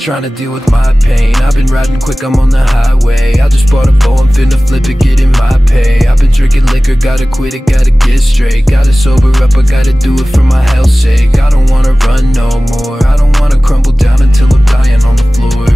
Trying to deal with my pain. I've been riding quick, I'm on the highway. I just bought a bow, I'm finna flip it, get in my pay. I've been drinking liquor, gotta quit it, gotta get straight. Gotta sober up, I gotta do it for my health's sake. I don't wanna run no more. I don't wanna crumble down until I'm dying on the floor.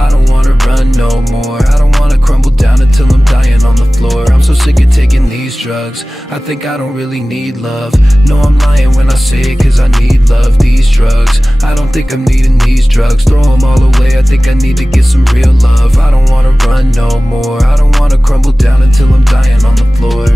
I don't wanna run no more. I don't wanna crumble down until I'm dying on the floor. I'm so sick of taking these drugs. I think I don't really need love. No, I'm lying when I say it cause I need love. These drugs, I don't think I'm needing these drugs. Throw them all away, I think I need to get some real love. I don't wanna run no more. I don't wanna crumble down until I'm dying on the floor.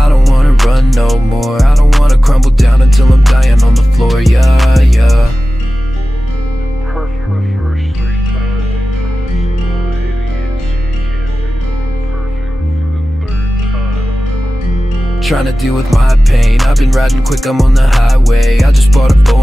I don't wanna run no more. I don't wanna crumble down until I'm dying on the floor. Yeah, yeah. Trying to deal with my pain. I've been riding quick, I'm on the highway. I just bought a bow,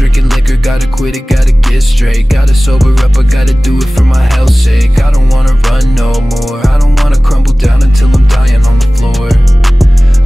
drinking liquor, gotta quit it, gotta get straight. Gotta sober up, I gotta do it for my health's sake. I don't wanna run no more. I don't wanna crumble down until I'm dying on the floor.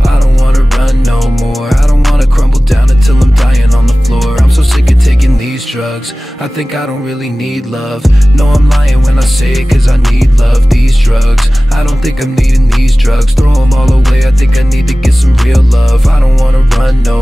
I don't wanna run no more. I don't wanna crumble down until I'm dying on the floor. I'm so sick of taking these drugs. I think I don't really need love. No, I'm lying when I say it cause I need love. These drugs, I don't think I'm needing these drugs. Throw them all away, I think I need to get some real love. I don't wanna run no